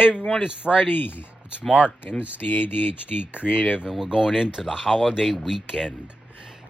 Hey everyone, it's Friday. It's Mark and it's the ADHD Creative, and we're going into the holiday weekend.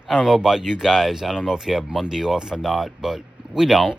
I don't know about you guys. I don't know if you have Monday off or not, but we don't.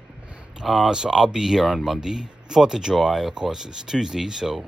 Uh, so I'll be here on Monday. Fourth of July, of course, is Tuesday, so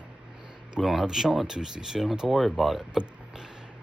we don't have a show on Tuesday, so you don't have to worry about it. But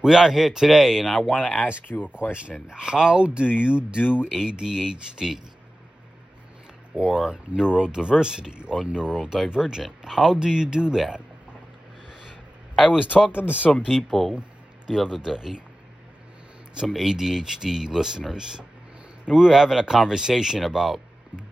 we are here today, and I want to ask you a question. How do you do ADHD? Or neurodiversity or neurodivergent. How do you do that? I was talking to some people the other day, some ADHD listeners, and we were having a conversation about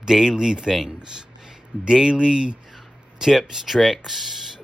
daily things, daily tips, tricks,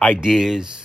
ideas.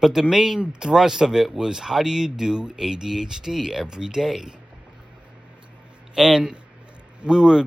But the main thrust of it was how do you do ADHD every day? And we were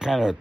kind of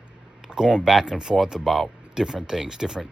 going back and forth about different things, different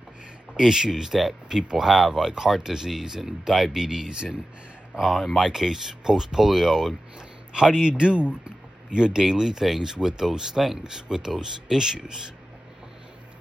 issues that people have, like heart disease and diabetes, and uh, in my case, post polio. And how do you do your daily things with those things, with those issues?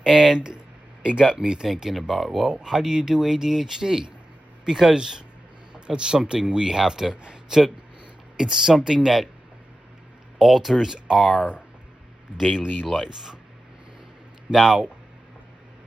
And it got me thinking about, well, how do you do ADHD? Because that's something we have to. So it's something that alters our daily life. Now,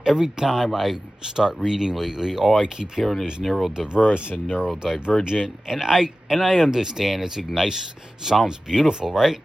every time I start reading lately, all I keep hearing is neurodiverse and neurodivergent, and I and I understand it's a nice, sounds beautiful, right?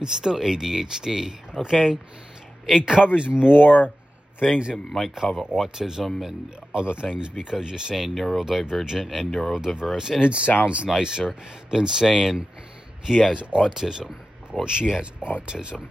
It's still ADHD, okay? It covers more things. It might cover autism and other things because you're saying neurodivergent and neurodiverse, and it sounds nicer than saying he has autism or she has autism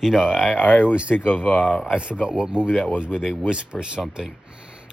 you know, I, I always think of uh, I forgot what movie that was where they whisper something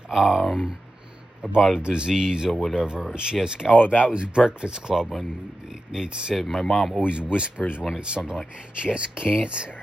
um, about a disease or whatever. She has oh that was Breakfast Club when they said my mom always whispers when it's something like she has cancer.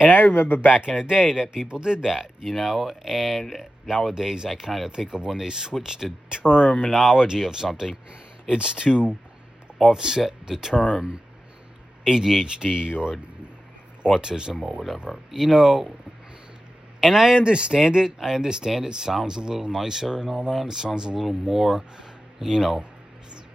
And I remember back in the day that people did that, you know, and nowadays I kind of think of when they switch the terminology of something, it's to offset the term ADHD or autism or whatever. You know, and I understand it. I understand it sounds a little nicer and all that. It sounds a little more, you know,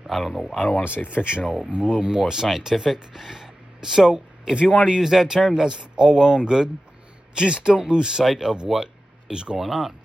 I don't know. I don't want to say fictional, a little more scientific. So if you want to use that term, that's all well and good. Just don't lose sight of what is going on,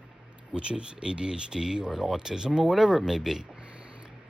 which is ADHD or autism or whatever it may be.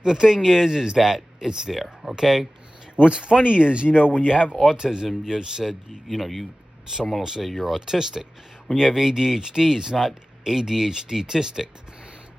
The thing is, is that it's there, okay? What's funny is, you know, when you have autism, you said, you know, you someone will say you're autistic. When you have ADHD, it's not ADHD-tistic.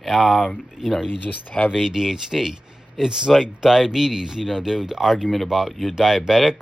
Um, you know, you just have ADHD. It's like diabetes. You know, was argument about you're diabetic,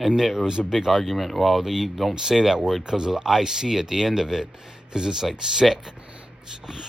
and there was a big argument. Well, you don't say that word because of the IC at the end of it, because it's like sick.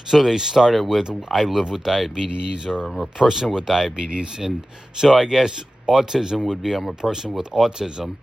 So they started with I live with diabetes or I'm a person with diabetes, and so I guess autism would be I'm a person with autism,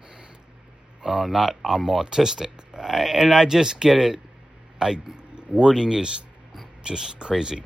uh, not I'm autistic. I, and I just get it. I wording is just crazy.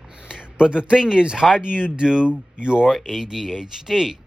But the thing is, how do you do your ADHD?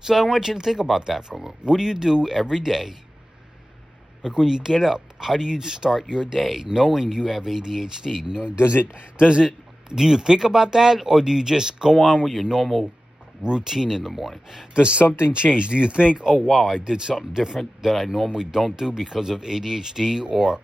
So I want you to think about that for a moment. What do you do every day? Like when you get up, how do you start your day knowing you have ADHD? Does it does it do you think about that or do you just go on with your normal routine in the morning? Does something change? Do you think, oh, wow, I did something different that I normally don't do because of ADHD? Or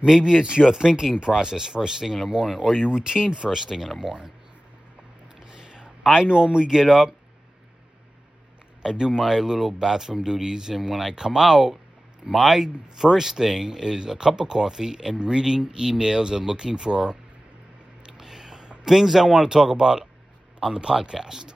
maybe it's your thinking process first thing in the morning or your routine first thing in the morning. I normally get up, I do my little bathroom duties, and when I come out, my first thing is a cup of coffee and reading emails and looking for things I want to talk about on the podcast.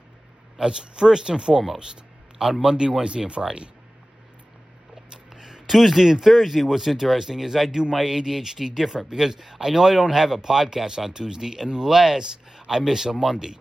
That's first and foremost on Monday, Wednesday, and Friday. Tuesday and Thursday, what's interesting is I do my ADHD different because I know I don't have a podcast on Tuesday unless I miss a Monday.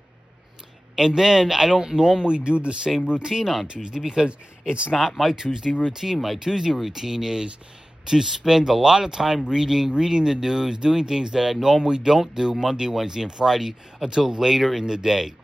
And then I don't normally do the same routine on Tuesday because it's not my Tuesday routine. My Tuesday routine is to spend a lot of time reading, reading the news, doing things that I normally don't do Monday, Wednesday, and Friday until later in the day.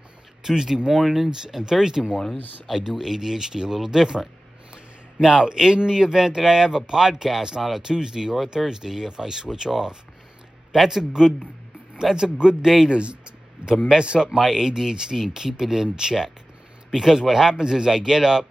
Tuesday mornings and Thursday mornings, I do ADHD a little different. Now, in the event that I have a podcast on a Tuesday or a Thursday, if I switch off, that's a good that's a good day to to mess up my ADHD and keep it in check. Because what happens is I get up,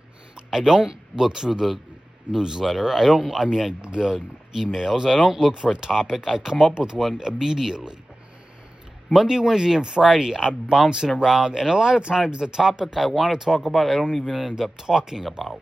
I don't look through the newsletter, I don't I mean the emails, I don't look for a topic, I come up with one immediately. Monday, Wednesday, and Friday, I'm bouncing around, and a lot of times the topic I want to talk about, I don't even end up talking about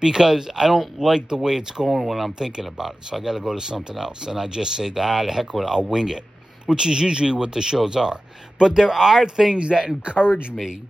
because I don't like the way it's going when I'm thinking about it. So I got to go to something else. And I just say, ah, the heck with it, I'll wing it, which is usually what the shows are. But there are things that encourage me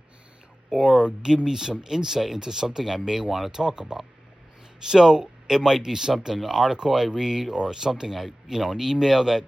or give me some insight into something I may want to talk about. So it might be something, an article I read or something I, you know, an email that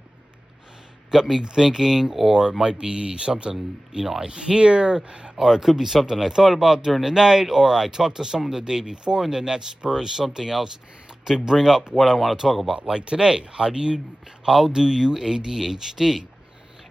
got me thinking, or it might be something, you know, I hear, or it could be something I thought about during the night, or I talked to someone the day before, and then that spurs something else to bring up what I want to talk about. Like today, how do you how do you ADHD?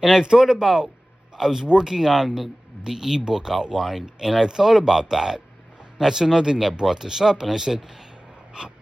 And I thought about I was working on the ebook outline, and I thought about that. That's another thing that brought this up, and I said,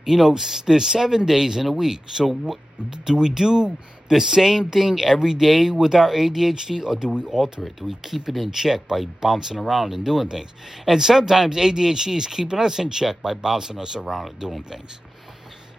you know, there's seven days in a week. So do we do the same thing every day with our ADHD, or do we alter it? Do we keep it in check by bouncing around and doing things? And sometimes ADHD is keeping us in check by bouncing us around and doing things.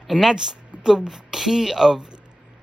And that's the key of,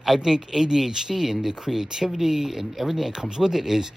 I think, ADHD and the creativity and everything that comes with it is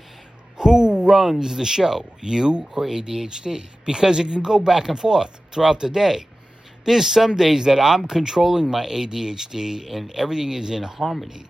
who runs the show, you or ADHD? Because it can go back and forth throughout the day. There's some days that I'm controlling my ADHD and everything is in harmony.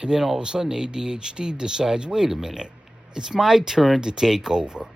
And then all of a sudden, ADHD decides, wait a minute, it's my turn to take over.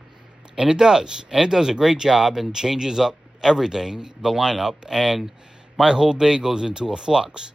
And it does. And it does a great job and changes up everything, the lineup, and my whole day goes into a flux.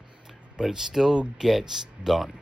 But it still gets done.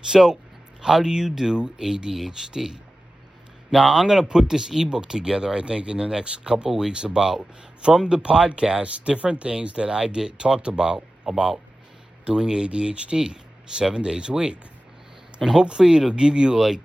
So, how do you do ADHD? Now, I'm going to put this ebook together, I think, in the next couple of weeks about, from the podcast, different things that I did talked about, about doing ADHD seven days a week. And hopefully it'll give you like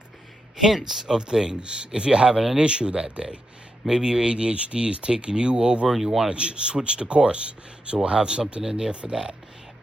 hints of things if you're having an issue that day. Maybe your ADHD is taking you over and you want to switch the course. So we'll have something in there for that.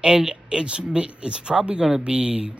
And it's it's probably going to be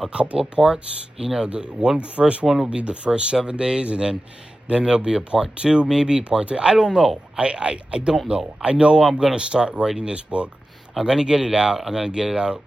a couple of parts. You know, the one first one will be the first seven days, and then then there'll be a part two, maybe part three. I don't know. I I, I don't know. I know I'm going to start writing this book I'm going to get it out. I'm going to get it out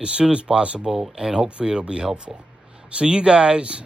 as soon as possible, and hopefully it'll be helpful. So, you guys,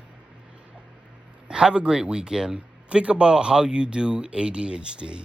have a great weekend. Think about how you do ADHD.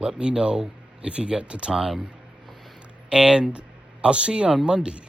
Let me know if you get the time. And I'll see you on Monday.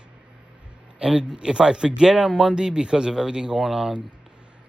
And if I forget on Monday because of everything going on,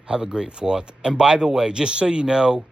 have a great fourth. And by the way, just so you know,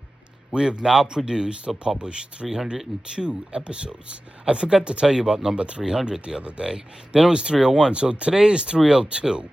we have now produced or published 302 episodes. I forgot to tell you about number 300 the other day. Then it was 301. So today is 302.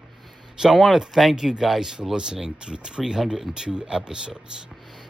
So I want to thank you guys for listening through 302 episodes.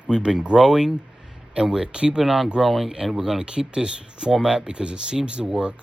We've been growing and we're keeping on growing and we're going to keep this format because it seems to work.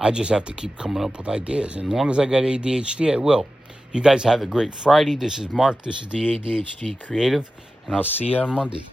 I just have to keep coming up with ideas. And as long as I got ADHD, I will. You guys have a great Friday. This is Mark. This is the ADHD Creative and I'll see you on Monday.